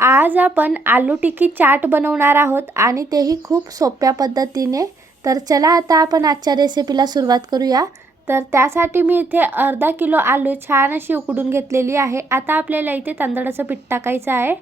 आज आपण आलू टिक्की चाट बनवणार आहोत आणि तेही खूप सोप्या पद्धतीने. तर चला आता आपण आजच्या रेसिपीला सुरुवात करूया. तर त्यासाठी मी इथे अर्धा किलो आलू छान अशी उकडून घेतलेली आहे. आता आपल्याला इथे तांदळाचं पीठ टाकायचं आहे.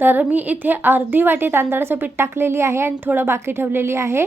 तर मी इथे अर्धी वाटी तांदळाचं पीठ टाकलेली आहे आणि थोडं बाकी ठेवलेली आहे.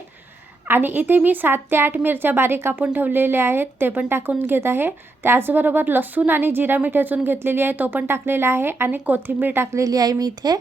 आणि इथे मी सात ते आठ मिरच्या बारीक कापून ठेवलेल्या आहेत ते पण टाकून घेत आहे. त्याचबरोबर लसूण आणि जिरा मी ठेचून घेतलेली आहे तो पण टाकलेला आहे आणि कोथिंबीर टाकलेली आहे मी इथे.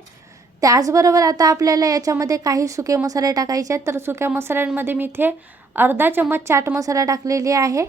त्याचबरोबर आता आपल्याला याच्यामध्ये काही सुके मसाले टाकायचे आहेत तर सुक्या मसाल्यांमध्ये मी इथे अर्धा चम्मच चाट मसाला टाकलेली आहे.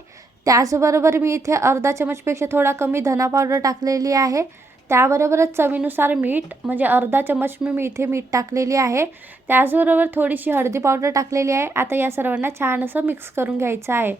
त्याचबरोबर मी इथे अर्धा चम्मचपेक्षा थोडा कमी धना पावडर टाकलेली आहे. त्याबरोबरच चवीनुसार मीठ म्हणजे अर्धा चम्मच मी इथे मीठ टाकलेली आहे. त्याचबरोबर थोडीशी हळदी पावडर टाकलेली आहे. आता या सर्वांना छान असं मिक्स करून घ्यायचं आहे.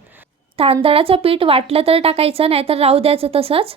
तांदळाचं पीठ वाटलं तर टाकायचं नाही तर राहू द्यायचं तसंच.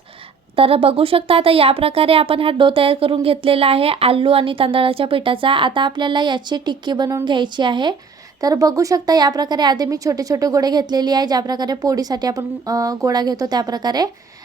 तर बघू शकता आता या प्रकारे आपण हा डो तयार करून घेतलेला आहे. आलू आणि तांदळाच्या पिठाचा. आता आपल्याला याची टिक्की बनवून घ्यायची आहे. तर बघू शकता या प्रकारे आधी मी छोटे छोटे गोळे घेतलेली आहे ज्या प्रकारे पोळीसाठी आपण गोळा घेतो त्या प्रकारे.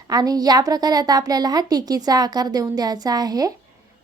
आणि या प्रकारे आता आपल्याला हा टिकीचा आकार देऊन द्यायचा आहे.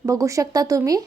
बघू शकता तुम्ही.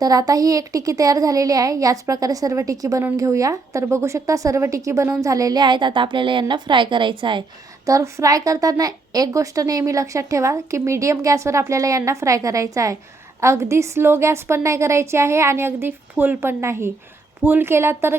तर आता ही एक टिकी तयार झालेली आहे. याच प्रकारे सर्व टिकी बनवून घेऊया. तर बघू शकता सर्व टिकी बनवून झालेल्या आहेत. आता आपल्याला यांना फ्राय करायचं आहे. तर फ्राय करताना एक गोष्ट नेहमी लक्षात ठेवा की मीडियम गॅसवर आपल्याला यांना फ्राय करायचं आहे. अगदी स्लो गॅस पण नाही करायची आहे आणि अगदी फुल पण नाही. फुल केला तर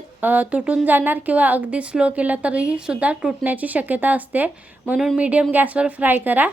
तुटून जाणार किंवा अगदी स्लो केला तरीही सुद्धा तुटण्याची शक्यता असते. म्हणून मीडियम गॅसवर फ्राय करा.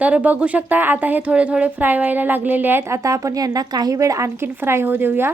तर बघू शकता आता हे थोडे थोडे फ्राय व्हायला लागलेले आहेत. आता आपण यांना काही वेळ आणखीन फ्राय होऊ देऊया.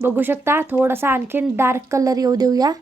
बघू शकता थोडासा आणखीन डार्क कलर येऊ देऊया.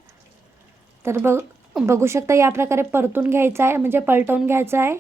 तर बघ बघू शकता या प्रकारे परतून घ्यायचा आहे म्हणजे पलटवून घ्यायचं आहे.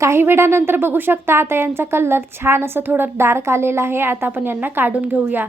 काही वेळानंतर बघू शकता आता यांचा कलर छान असं थोडं डार्क आलेला आहे. आता आपण यांना काढून घेऊया.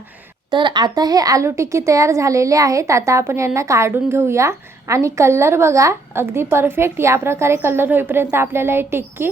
तर आता हे आलू टिक्की तयार झालेले आहेत. आता आपण यांना काढून घेऊया. आणि कलर बघा अगदी परफेक्ट. या प्रकारे कलर होईपर्यंत आपल्याला हे टिक्की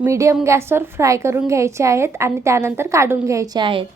मीडियम गॅसवर फ्राय करून घ्यायचे आहेत आणि त्यानंतर काढून घ्यायचे आहेत.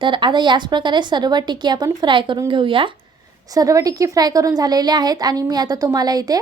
तर आता याच प्रकारे सर्व टिक्की आपण फ्राय करून घेऊया. सर्व टिक्की फ्राय करून झालेल्या आहेत आणि मी आता तुम्हाला इथे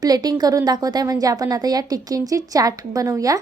प्लेटिंग करून दाखवत आहे. म्हणजे आपण आता या टिक्कींची चाट बनवूया.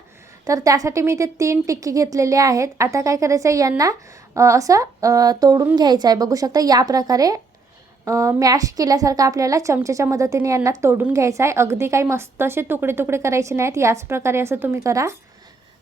तर त्यासाठी मी इथे तीन टिक्की घेतलेले आहेत. आता काय करायचं आहे यांना असं तोडून घ्यायचं आहे. बघू शकता या प्रकारे मॅश केल्यासारखं आपल्याला चमच्याच्या मदतीने यांना तोडून घ्यायचं आहे. अगदी काही मस्त असे तुकडे तुकडे करायचे नाहीत. याच प्रकारे असं तुम्ही करा.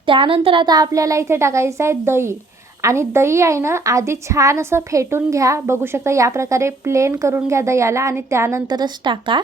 त्यानंतर आता आपल्याला इथे टाकायचं आहे दही. आणि दही आहे ना आधी छान असं फेटून घ्या. बघू शकता या प्रकारे प्लेन करून घ्या दह्याला आणि त्यानंतरच टाका.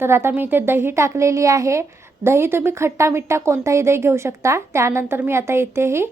तर आता मी इथे दही टाकलेली आहे. दही तुम्ही खट्टा मिठ्ठा कोणताही दही घेऊ शकता. त्यानंतर मी आता इथेही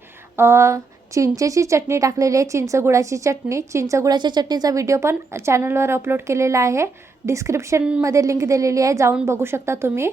चिंचेची चटणी टाकलेली आहे चिंचगुळाची चटणी. चिंचगुळाच्या चटणीचा व्हिडिओ पण चॅनलवर अपलोड केलेला आहे. डिस्क्रिप्शनमध्ये लिंक दिलेली आहे जाऊन बघू शकता तुम्ही.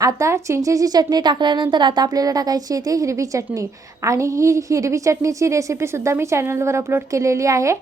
आता चिंचेची चटणी टाकल्यानंतर आता आपल्याला टाकायची येते हिरवी चटणी. आणि ही हिरवी चटणीची रेसिपीसुद्धा मी चॅनलवर अपलोड केलेली आहे.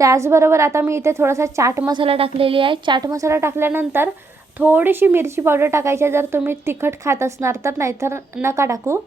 त्याचबरोबर आता मी इथे थोडासा चाट मसाला टाकलेली आहे. चाट मसाला टाकल्यानंतर थोडीशी मिरची पावडर टाकायची जर तुम्ही तिखट खात असणार तर नाहीतर नका टाकू.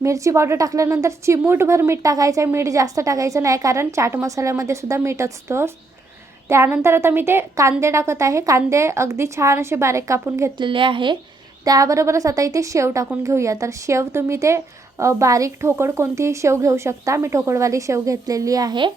मिरची पावडर टाकल्यानंतर चिमूटभर मीठ टाकायचं आहे. मीठ जास्त टाकायचं नाही कारण चाट मसाल्यामध्ये सुद्धा मीठ असतोच. त्यानंतर आता मी ते कांदे टाकत आहे. कांदे अगदी छान असे बारीक कापून घेतलेले आहे. त्याबरोबरच आता इथे शेव टाकून घेऊया. तर शेव तुम्ही ते बारीक ठोकळ कोणतीही शेव घेऊ शकता. मी ठोकडवाली शेव घेतलेली आहे.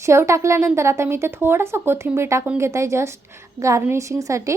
शेव टाकल्यानंतर आता मी ते थोडंसं कोथिंबीर टाकून घेत आहे. जस्ट गार्निशिंगसाठी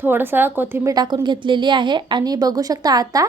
थोडंसं कोथिंबीर टाकून घेतलेली आहे. आणि बघू शकता आता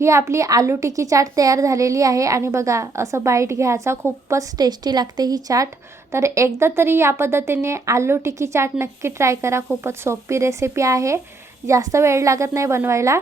ही आपली आलू टिकी चाट तयार झालेली आहे आणि बघा असं बाईट घ्यायचा खूपच टेस्टी लागते ही चाट. तर एकदा तरी या पद्धतीने आलू टिकी चाट नक्की ट्राय करा खूपच सोपी रेसिपी आहे. जास्त वेळ लागत नाही बनवायला.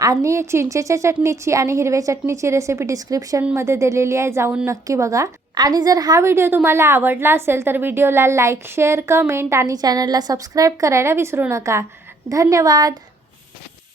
आणि चिंचेच्या चटणीची आणि हिरव्या चटणीची रेसिपी डिस्क्रिप्शनमध्ये दिलेली आहे जाऊन नक्की बघा. आणि जर हा व्हिडिओ तुम्हाला आवडला असेल तर व्हिडिओला लाईक शेअर कमेंट आणि चॅनलला सबस्क्राईब करायला विसरू नका. धन्यवाद!